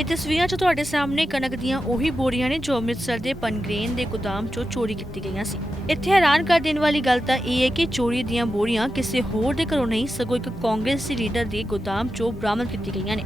ਇਹ ਤਸਵੀਰਾਂ 'ਚ ਤੁਹਾਡੇ ਸਾਹਮਣੇ ਕਣਕ ਦੀਆਂ ਉਹੀ ਬੋਰੀਆਂ ਨੇ ਜੋ ਅੰਮ੍ਰਿਤਸਰ ਦੇ ਪਨਗ੍ਰੇਨ ਦੇ ਗੋਦਾਮ 'ਚੋਂ ਚੋਰੀ ਕੀਤੀ ਗਈਆਂ ਸੀ। ਇੱਥੇ ਹੈਰਾਨ ਕਰ ਦੇਣ ਵਾਲੀ ਗੱਲ ਤਾਂ ਇਹ ਹੈ ਕਿ ਚੋਰੀ ਦੀਆਂ ਬੋਰੀਆਂ ਕਿਸੇ ਹੋਰ ਦੇ ਘਰੋਂ ਨਹੀਂ, ਸਗੋਂ ਇੱਕ ਕਾਂਗਰਸੀ ਲੀਡਰ ਦੇ ਗੋਦਾਮ 'ਚੋਂ ਬਰਾਮਦ ਕੀਤੀ ਗਈਆਂ ਨੇ।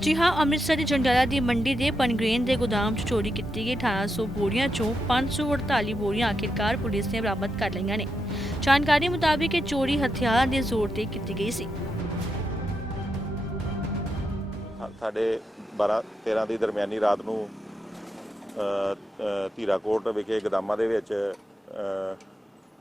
ਜੀ ਹਾਂ, ਅੰਮ੍ਰਿਤਸਰ ਦੇ ਜੰਡਿਆਲਾ ਦੀ ਮੰਡੀ ਦੇ ਪਨਗ੍ਰੇਨ ਦੇ ਗੋਦਾਮ 'ਚ ਚੋਰੀ ਕੀਤੀ ਗਈ 1800 ਬੋਰੀਆਂ 'ਚੋਂ 548 ਬੋਰੀਆਂ ਆਖਿਰਕਾਰ ਪੁਲਿਸ ਨੇ ਬਰਾਮਦ ਕਰ ਲਈਆਂ ਨੇ। ਜਾਣਕਾਰੀ ਮੁਤਾਬਿਕ ਇਹ ਚੋਰੀ ਹਥਿਆਰਾਂ ਦੇ ਜ਼ੋਰ ਤੇ ਕੀਤੀ ਗਈ ਸੀ। ਸਾਡੇ 12 13 ਦੀ ਦਰਮਿਆਨੀ ਰਾਤ ਨੂੰ ਅ, ਅ, ਧੀਰਾਕੋਟ ਵਿਖੇ ਗਦਾਮਾਂ ਦੇ ਵਿੱਚ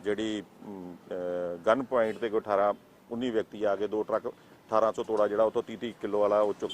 ਜਿਹੜੀ ਗਨ ਪੁਆਇੰਟ ਤੇ ਕੋਈ 18 19 ਵਿਅਕਤੀ ਆ ਕੇ ਦੋ ਟਰੱਕ 1800 ਤੋੜਾ ਜਿਹੜਾ ਉਤੋਂ 30 30 ਕਿਲੋ ਵਾਲਾ ਉਹ ਚੁੱਕ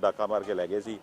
ਡਾਕਾ ਮਾਰ ਕੇ ਲੈ ਗਏ ਸੀ।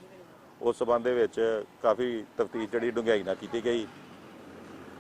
ਉਸ ਸਬੰਧ ਦੇ ਵਿੱਚ ਕਾਫੀ ਤਫਤੀਸ਼ ਜਿਹੜੀ ਡੂੰਘਾਈ ਨਾਲ ਕੀਤੀ ਗਈ।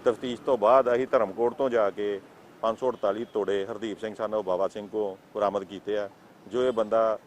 ਤਫਤੀਸ਼ ਤੋਂ ਬਾਅਦ ਅਸੀਂ ਧਰਮਕੋਟ ਤੋਂ ਜਾ ਕੇ 548 ਤੋੜੇ। ਹਰਦੀਪ ਸਿੰਘ ਸਾਨੂੰ ਬਾਬਾ ਸਿੰਘ ਕੋ ਬਰਾਮਦ ਕੀਤੇ ਆ। ਜੋ ਇਹ ਬੰਦਾ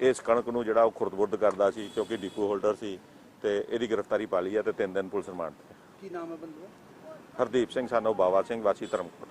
ਇਸ ਕਣਕ ਨੂੰ ਜਿਹੜਾ ਉਹ ਖੁਰਦਬੁਰਦ ਕਰਦਾ ਸੀ ਕਿਉਂਕਿ ਡਿਪੂ ਹੋਲਡਰ ਸੀ ਤੇ ਇਹਦੀ ਗ੍ਰਿਫਤਾਰੀ ਪਾ ਲਈ ਹੈ ਤੇ ਤਿੰਨ ਦਿਨ ਪੁਲਿਸ ਰਿਮਾਂਡ ਤੇ ਕੀ ਨਾਮ ਹੈ ਬੰਦੇ ਦਾ? ਹਰਦੀਪ ਸਿੰਘ ਸਾਨੂੰ ਬਾਬਾ ਸਿੰਘ ਵਾਸੀ ਧਰਮਕੋਟ।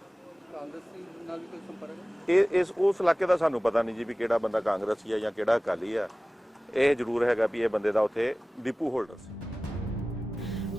ਕਾਂਗਰਸੀ ਨਾਲ ਵੀ ਕੋਈ ਸੰਪਰਕ ਹੈ? ਇਹ ਇਸ ਉਸ ਇਲਾਕੇ ਦਾ ਸਾਨੂੰ ਪਤਾ ਨਹੀਂ ਜੀ ਵੀ ਕਿਹੜਾ ਬੰਦਾ ਕਾਂਗਰਸੀ ਆ ਜਾਂ ਕਿਹੜਾ ਅਕਾਲੀ ਆ ਇਹ ਜ਼ਰੂਰ ਹੈਗਾ ਵੀ ਇਹ ਬੰਦੇ ਦਾ ਉੱਥੇ ਡਿਪੂ ਹੋਲਡਰ ਸੀ।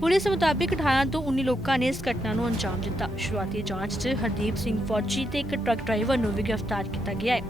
ਪੁਲਿਸ ਮੁਤਾਬਿਕ 18 ਤੋਂ 19 ਲੋਕਾਂ ਨੇ ਇਸ ਘਟਨਾ ਨੂੰ ਅੰਜਾਮ ਦਿੱਤਾ। ਸ਼ੁਰੂਆਤੀ ਜਾਂਚ 'ਚ ਹਰਦੀਪ ਸਿੰਘ ਫੌਜੀ ਤੇ ਇੱਕ ਟਰੱਕ ਡਰਾਈਵਰ ਨੂੰ ਵੀ ਗ੍ਰਿਫਤਾਰ ਕੀਤਾ ਗਿਆ ਹੈ।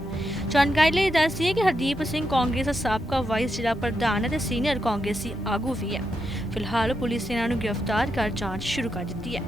ਜਾਣਕਾਰੀ ਲਈ ਦੱਸਦੀ ਹੈ ਕਿ ਹਰਦੀਪ ਸਿੰਘ ਕਾਂਗਰਸ ਦਾ ਸਾਬਕਾ ਵਾਈਸ ਜ਼ਿਲ੍ਹਾ ਪ੍ਰਧਾਨ ਹੈ ਸੀਨੀਅਰ ਕਾਂਗਰਸੀ ਆਗੂ ਵੀ ਹੈ। ਫਿਲਹਾਲ ਪੁਲਿਸ ਨੇ ਇਹਨਾਂ ਨੂੰ ਗ੍ਰਿਫਤਾਰ ਕਰ ਜਾਂਚ ਸ਼ੁਰੂ ਕਰ ਦਿੱਤੀ ਹੈ।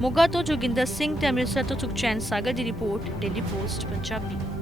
ਮੋਗਾ ਤੋਂ ਜੋਗਿੰਦਰ ਸਿੰਘ ਤੇ ਅੰਮ੍ਰਿਤਸਰ ਤੋਂ ਸੁਖਚੈਨ ਸਾਗਰ ਦੀ ਰਿਪੋਰਟ, ਡੇਲੀ ਪੋਸਟ, ਪੰਜਾਬੀ।